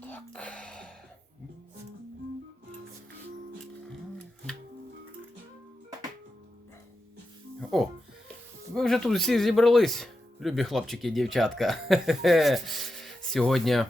Так. О, ви вже тут всі зібрались, любі хлопчики і дівчатка. Сьогодні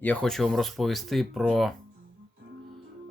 я хочу вам розповісти про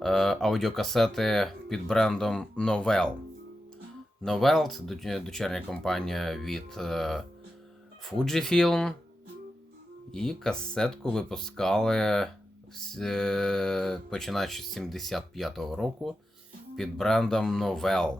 е, аудіокасети під брендом Novell. Novell це дочерня компанія від е, Fujifilm. І касетку випускали е, починаючи з 75-го року під брендом Novell.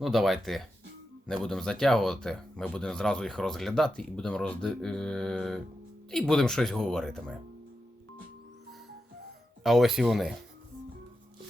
Ну, давайте не будемо затягувати. Ми будемо зразу їх розглядати і будемо розди... е... і будемо щось говорити. Ми. А ось і вони.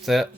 Це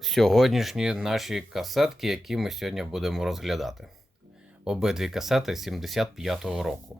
сьогоднішні наші касетки, які ми сьогодні будемо розглядати. Обидві касети 75-го року.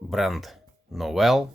Бренд Novell.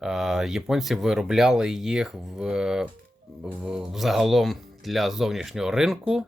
Е, Японці виробляли їх в, в, взагалом для зовнішнього ринку,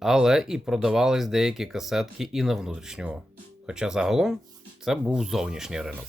але і продавались деякі касетки і на внутрішнього. Хоча загалом це був зовнішній ринок.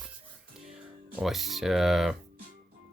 Ось. Е,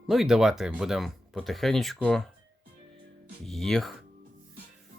ну і давайте будемо потихенечку їх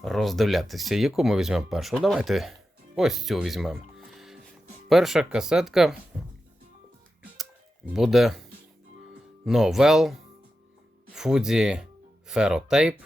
роздивлятися. Яку ми візьмемо першу? Давайте ось цю візьмемо. Перша касетка буде Novell Fuji Ferrotape,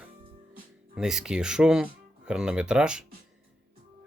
низький шум, хронометраж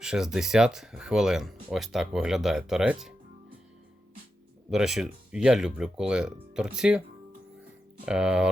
60 хвилин. Ось так виглядає торець. До речі, я люблю, коли торці е,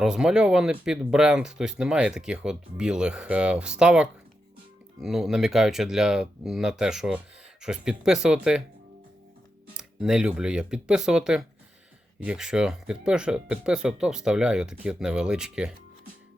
розмальовані під бренд, тобто немає таких от білих е, вставок, ну, намікаючи для, на те, що щось підписувати. Не люблю я підписувати. Якщо підпишу, підписую, то вставляю такі от невеличкі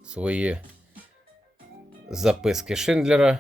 свої записки Шиндлера.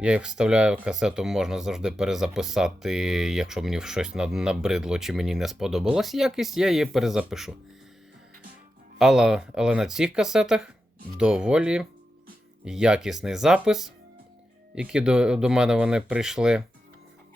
Я їх вставляю в касету, можна завжди перезаписати, якщо мені щось набридло чи мені не сподобалась якість, я її перезапишу. Але, але на цих касетах доволі якісний запис, які до, до мене вони прийшли.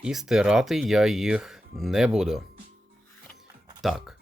І стирати я їх не буду. Так.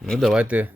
Ну, давайте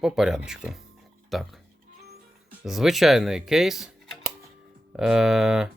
по порядочку. Так. Звичайний кейс, е-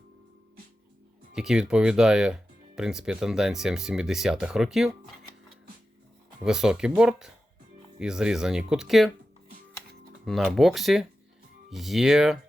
який відповідає, в принципі, тенденціям 70-х років. Високий борт і зрізані кутки. На боксі є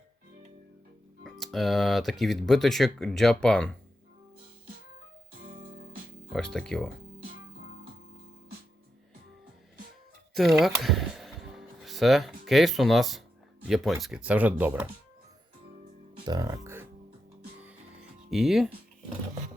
е- такий відбиточок Japan. Ось такі о. Так. Все. Кейс у нас японський. Це вже добре. Так. І.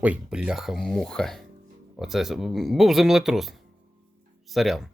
Ой, бляха-муха. Оце був землетрус. Сорян.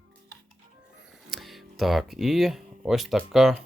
Так, і ось така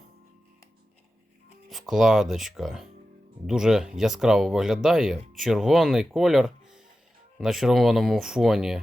вкладочка. Дуже яскраво виглядає. Червоний колір на червоному фоні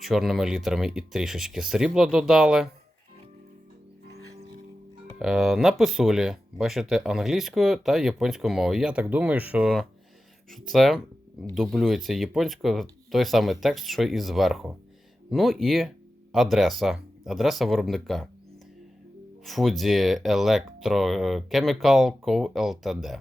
чорними літерами і трішечки срібла додали. Е, на писулі, бачите, англійською та японською мовою. Я так думаю, що, що це дублюється японською той самий текст, що і зверху. Ну і адреса. Адреса виробника. Fuji Electrochemical Co. Ltd.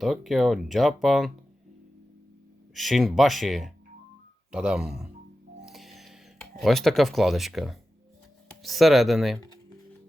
Tokyo, Japan. Shinbashi. Та-дам. Ось така вкладочка. Зсередини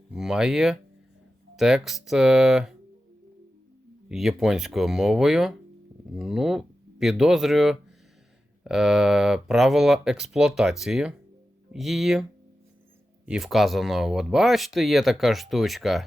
має текст е, японською мовою. Ну, підозрюю е, правила експлуатації її. І вказано: от бачите, є така штучка.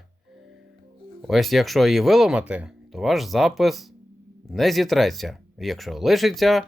Ось якщо її виламати, то ваш запис не зітреться. Якщо лишиться,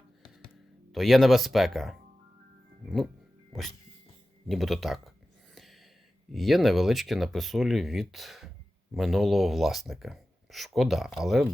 то є небезпека. Ну, ось нібито так. Є невеличкі написулі від минулого власника. Шкода, але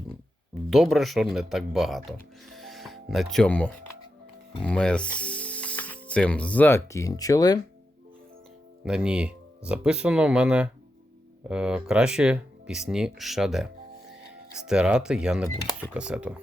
добре, що не так багато. На цьому ми з цим закінчили. На ній записано в мене е, кращі пісні Шаде. Стирати я не буду цю касету.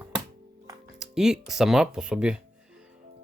І сама по собі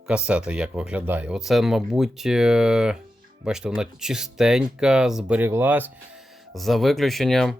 касета як виглядає. Оце, мабуть, е, бачите, вона чистенька, зберіглась за виключенням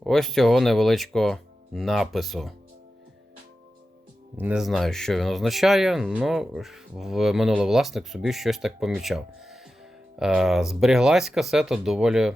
ось цього невеличкого напису. Не знаю, що він означає, але в минулий власник собі щось так помічав. Е, Зберіглась касета доволі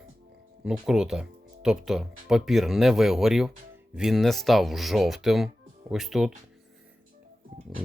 ну, круто. Тобто папір не вигорів, він не став жовтим ось тут.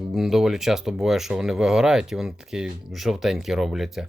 Доволі часто буває, що вони вигорають і вони такі жовтенькі робляться.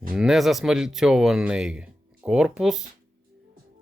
Не засмальцьований корпус.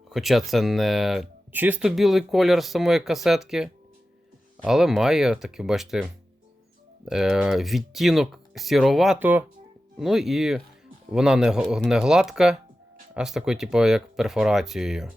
Хоча це не чисто білий колір самої касетки, але має такий, бачите, е, відтінок сіровато. Ну і вона не гладка, а з такою, типу, як перфорацією.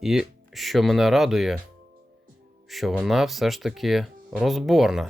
І що мене радує, що вона все ж таки розборна.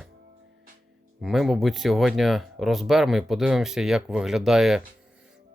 Ми, мабуть, сьогодні розберемо і подивимося, як виглядає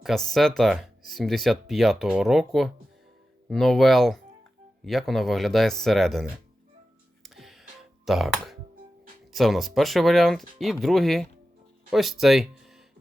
касета 75-го року новел, як вона виглядає зсередини. Так, це у нас перший варіант. І другий ось цей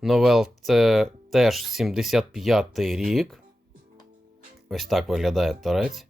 новел. Це теж 75-й рік. Ось так виглядає торець.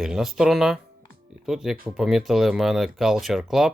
Тильна сторона. І тут, як ви помітили, в мене Culture Club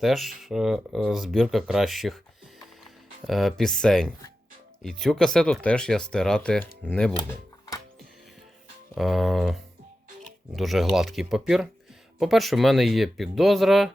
теж е, е, збірка кращих е, пісень. І цю касету теж я стирати не буду. Дуже гладкий папір. По-перше, в мене є підозра,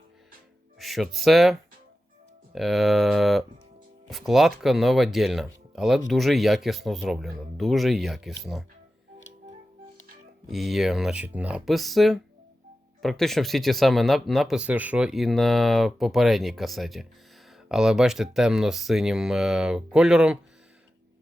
що це вкладка новодільна, але дуже якісно зроблена. Дуже якісно. Є, значить, написи. Практично всі ті самі написи, що і на попередній касеті. Але бачите, темно-синім е, кольором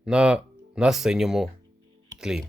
на, на синьому тлі.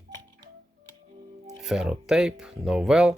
Феротейп, новел.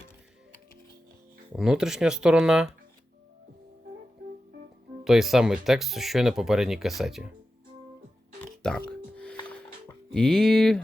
Внутрішня сторона. Той самий текст, що й на попередній касеті. Так. І.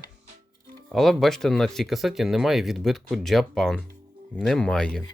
Але бачите, на цій касеті немає відбитку Japan. Немає.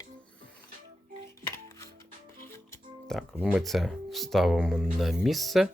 Так, ми це вставимо на місце.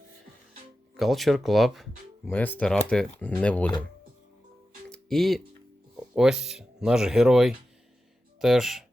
Culture Club ми стирати не будемо. І ось наш герой теж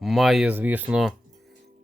має, звісно,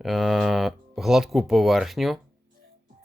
е- гладку поверхню.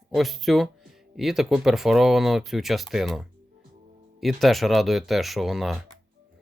Ось цю. І таку перфоровану цю частину. І теж радує те, що вона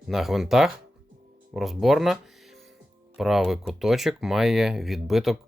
на гвинтах розборна. Правий куточок має відбиток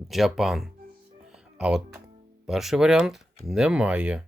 Japan. А от перший варіант немає.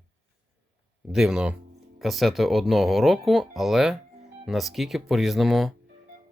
Дивно, касети одного року, але наскільки по-різному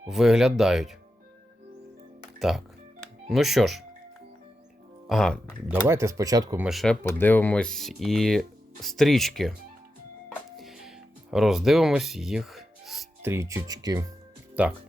виглядають. Так. Ну що ж. Ага, давайте спочатку ми ще подивимось і стрічки. Роздивимось їх стрічечки. Так.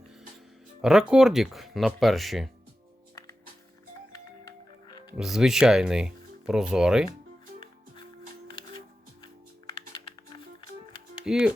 Ракордік на першій. Звичайний прозорий. І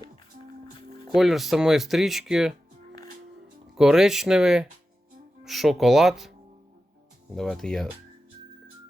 колір самої стрічки коричневий, шоколад. Давайте я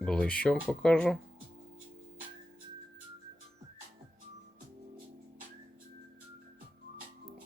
ближче вам покажу.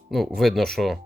Ну, видно, що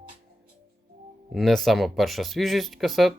не сама перша свіжість касет.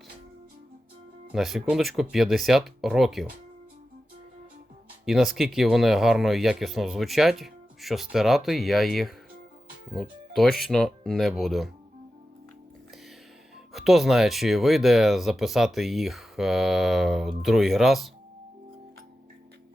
На секундочку, 50 років. І наскільки вони гарно і якісно звучать, що стирати я їх ну, точно не буду. Хто знає, чи вийде записати їх е, другий раз.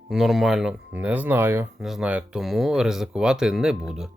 Нормально. Не знаю, не знаю. Тому ризикувати не буду.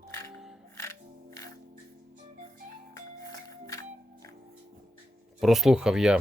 Прослухав я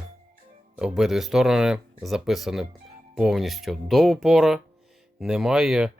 обидві сторони, записані повністю до упора. Немає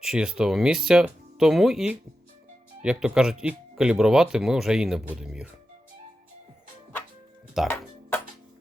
чистого місця, тому і, як то кажуть, і калібрувати ми вже і не будемо їх. Так.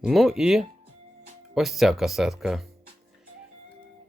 Ну і ось ця касетка.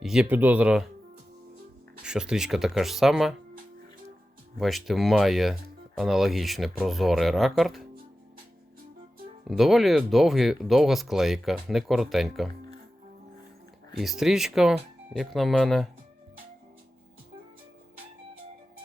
Є підозра, що стрічка така ж сама. Бачите, має аналогічний прозорий ракорд. Доволі довгі, довга склейка, не коротенька. І стрічка, як на мене,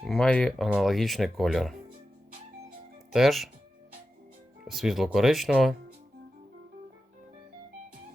має аналогічний колір. Теж світло-коричнева.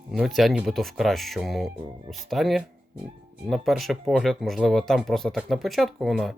Ну, ця нібито в кращому е, стані, на перший погляд. Можливо, там просто так на початку вона.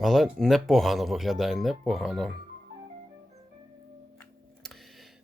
Але непогано виглядає, непогано.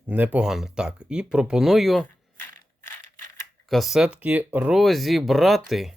Непогано. Так, і пропоную касетки розібрати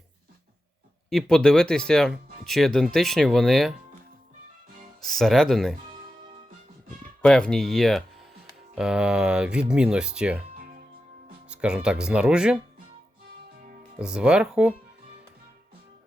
і подивитися, чи ідентичні вони зсередини. Певні є е, відмінності, скажімо так, знаружі, зверху.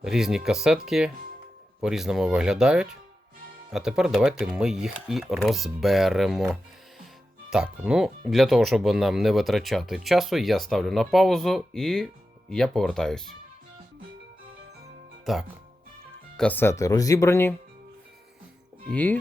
Різні касетки по-різному виглядають. А тепер давайте ми їх і розберемо. Так, ну, для того, щоб нам не витрачати часу, я ставлю на паузу і я повертаюсь. Так, касети розібрані. І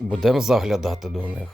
будемо заглядати до них.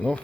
Ну,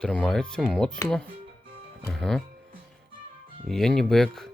тримаються моцно. Ага. Є ніби як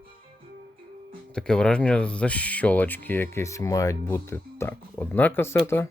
таке враження, защолочки якісь мають бути. Так, одна касета.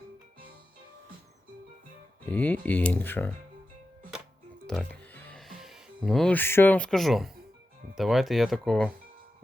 І інша. Так. Ну, що я вам скажу? Давайте я такого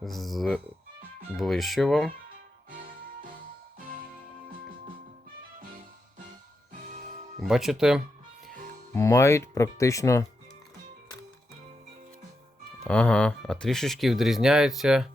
зближчу вам. Бачите, мають практично. Ага, а трішечки відрізняються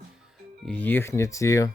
їхні ці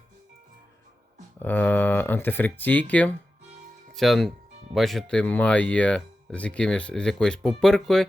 е, антифрикційки. Ця, бачите, має з, якимось, з якоюсь попиркою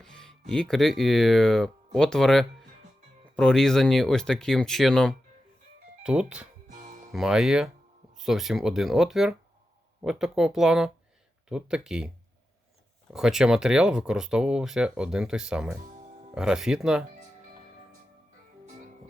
і, і отвори прорізані ось таким чином. Тут має зовсім один отвір ось такого плану. Тут такий. Хоча матеріал використовувався один той самий. Графітна.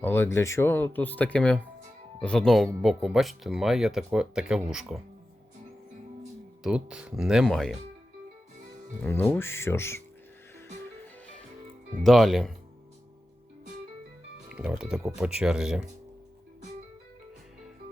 Але для чого тут з такими. З одного боку, бачите, має таке, таке вушко. Тут немає. Ну що ж. Далі. Давайте таку по черзі.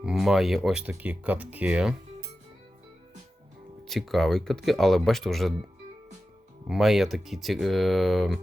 Має ось такі катки. Цікаві катки, але бачите, вже має такі ці, е,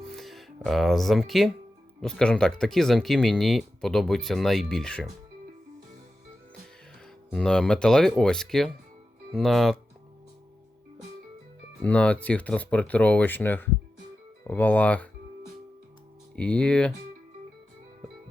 е, замки. Ну, скажімо так, такі замки мені подобаються найбільше. На металеві оськи на, на цих транспортировочних валах. І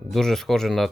дуже схоже на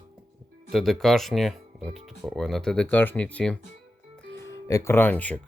ТДКшні. Тако, ой, на ТДКшні ці екранчик.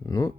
Ну,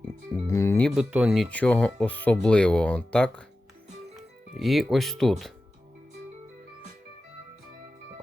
нібито нічого особливого, так? І ось тут.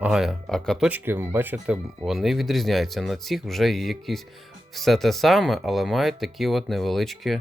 Ага, а каточки, бачите, вони відрізняються. На цих вже якісь все те саме, але мають такі от невеличкі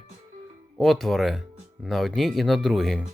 отвори на одній і на другій.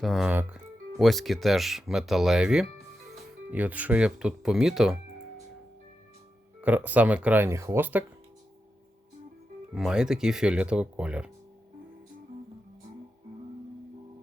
Так. Оськи теж металеві. І от що я б тут помітив, саме крайній хвостик має такий фіолетовий колір.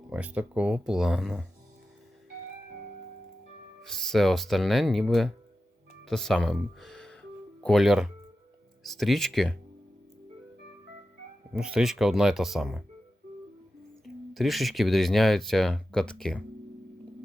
Ось такого плану. Все остальне ніби те саме. Колір стрічки. Ну, стрічка одна і та сама. Трішечки відрізняються катки.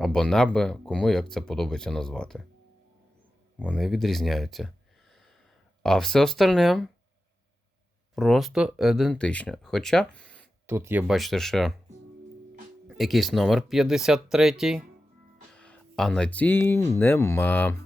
Або наби, кому як це подобається назвати. Вони відрізняються. А все остальне просто ідентичне. Хоча тут є, бачите, ще якийсь номер 53, а на цій нема.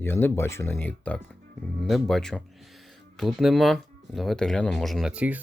Я не бачу на ній так. Не бачу. Тут нема. Давайте глянемо, може на цій.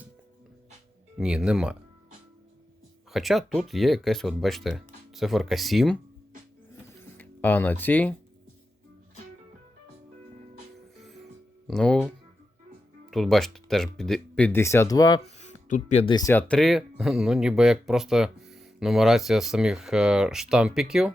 Ні, нема. Хоча тут є якась, от бачите, циферка 7. А на цій. Ну, тут, бачите, теж 52, тут 53. Ну, ніби як просто нумерація самих е, штампіків.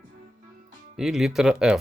І літера F.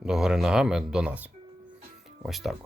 Догори ногами до нас. Ось так.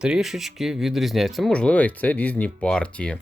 Трішечки відрізняється. Можливо, це різні партії.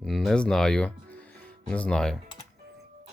Не знаю. Не знаю.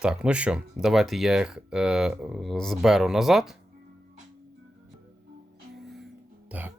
Так, ну що, давайте я їх е, зберу назад. Так.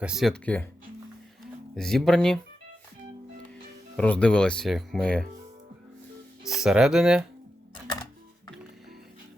Касетки зібрані. Роздивилися їх ми зсередини.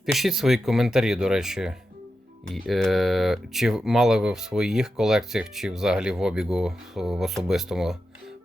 Пишіть свої коментарі, до речі. Е, чи мали ви в своїх колекціях, чи взагалі в обігу в особистому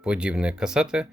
подібні касети.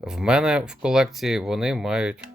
В мене в колекції вони мають,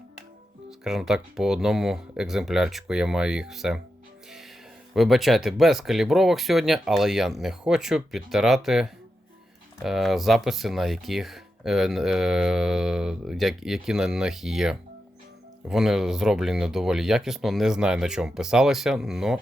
скажімо так, по одному екземплярчику я маю їх все. Вибачайте, без калібровок сьогодні, але я не хочу підтирати е, записи, на яких, е, які на них є. Вони зроблені доволі якісно. Не знаю на чому писалося, але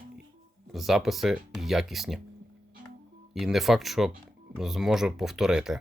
записи якісні. І не факт, що зможу повторити,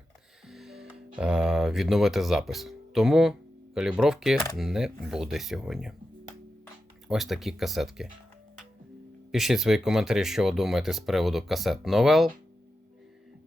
е, відновити запис. Тому калібровки не буде сьогодні. Ось такі касетки. Пишіть свої коментарі, що ви думаєте з приводу касет новел.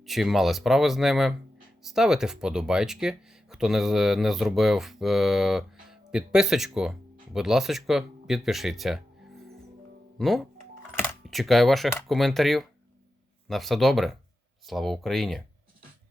Чи мали справи з ними. Ставите вподобайки. Хто не, не зробив е, підписочку, будь ласка, підпишіться. Ну, чекаю ваших коментарів. На все добре. Слава Україні!